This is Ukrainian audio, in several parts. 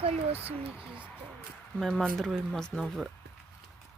колесами їздили. Ми мандруємо знову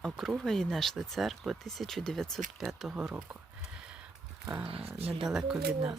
округою і знайшли церкву 1905 року. Недалеко від нас.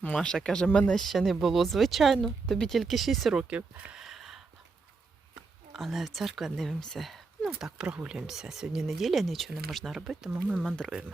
Маша каже, мене ще не було. Звичайно, тобі тільки 6 років. Але в церкву дивимося. Ну так, прогулюємося. Сьогодні неділя, нічого не можна робити, тому ми мандруємо.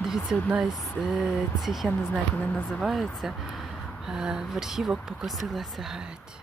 Дивіться, одна із е, цих, я не знаю, як вони називаються. Верхівок покосилася геть.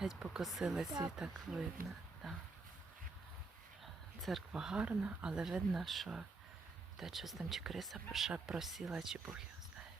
Геть покосилася і так видно. Да. Церква гарна, але видно, що та щось там чи криса перша просіла, чи Бог його знає.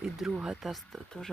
І друга та теж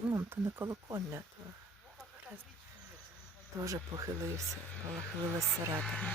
ну, то не колокольня, то. Теж похилився, похилилася всередину.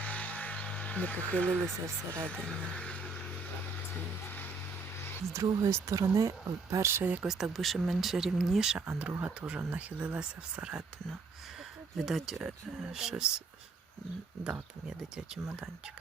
Не похилилися всередині. З другої сторони, перша якось так більше менше рівніша, а друга теж нахилилася всередину. Видать, е, е, щось. Да, там є дитячий майданчик.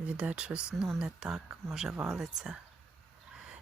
Віддать щось, ну не так, може валиться.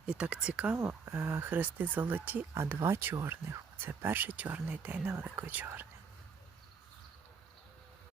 І так цікаво, е, хрести золоті, а два чорних. Це перший чорний день на великий чорний.